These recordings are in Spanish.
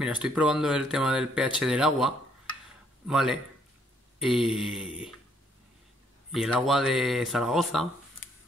Mira, estoy probando el tema del pH del agua, ¿vale? Y, el agua de Zaragoza,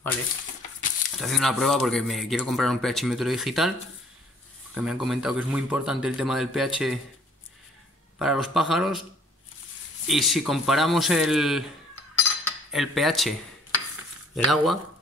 ¿vale? Estoy haciendo una prueba porque me quiero comprar un pH metro digital, que me han comentado que es muy importante el tema del pH para los pájaros. Y si comparamos el, el pH del agua,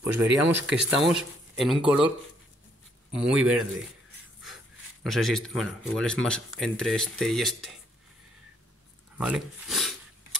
pues veríamos que estamos en un color muy verde. No sé si, bueno, igual es más entre este y este. ¿Vale?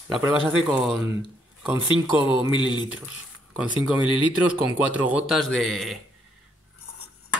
La prueba se hace con, con 5 mililitros. Con 5 mililitros, con 4 gotas de,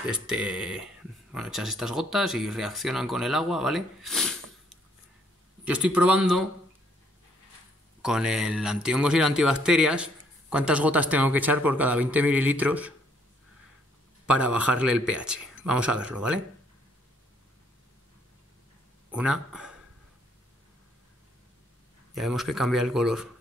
de este... Bueno, echas estas gotas y reaccionan con el agua, ¿vale? Yo estoy probando con el antihongos y el antibacterias cuántas gotas tengo que echar por cada 20 mililitros para bajarle el pH. Vamos a verlo, ¿vale? Una. Ya vemos que cambia el color.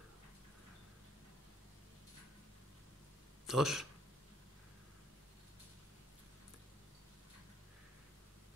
Dos.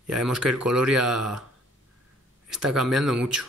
Ya vemos que el color ya está cambiando mucho.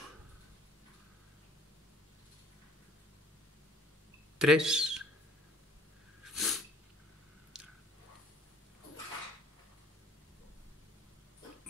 Tres.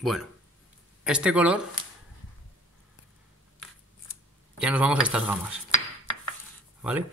Bueno, este color ya nos vamos a estas gamas. ¿Vale?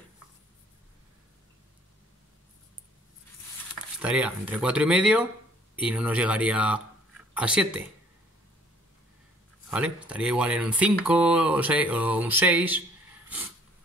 Estaría entre 4 y medio y no nos llegaría a 7. ¿Vale? Estaría igual en un 5 o, 6, o un 6.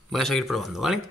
Voy a seguir probando, ¿vale?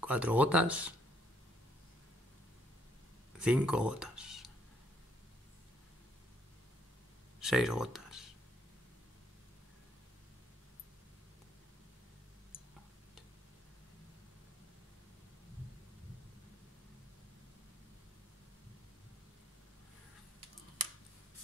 Cuatro gotas. Cinco gotas. Seis gotas.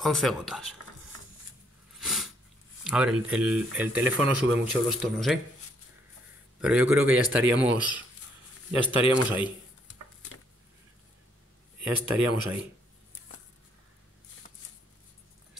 Once gotas. A ver, el, el, el, teléfono sube mucho los tonos, ¿eh? Pero yo creo que ya estaríamos. Ya estaríamos ahí. Ya estaríamos ahí.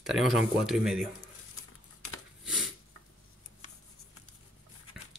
Estaríamos a un cuatro y medio.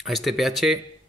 A este pH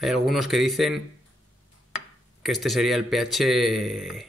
hay algunos que dicen que este sería el pH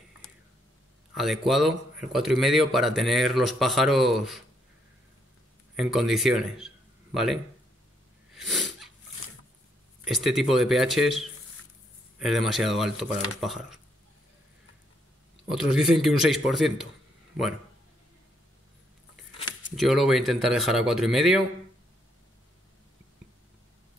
adecuado, el cuatro y medio, para tener los pájaros en condiciones, ¿vale? Este tipo de pHs es demasiado alto para los pájaros. Otros dicen que un 6%. Bueno, yo lo voy a intentar dejar a cuatro y medio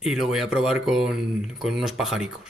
y lo voy a probar con, con unos pajaricos.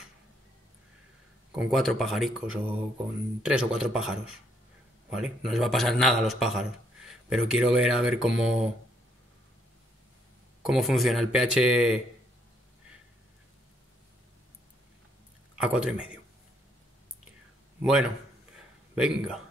Con cuatro pajaricos o con tres o cuatro pájaros. ¿Vale? No les va a pasar nada a los pájaros. Pero quiero ver a ver cómo, cómo funciona el pH a cuatro y medio. Bueno, venga.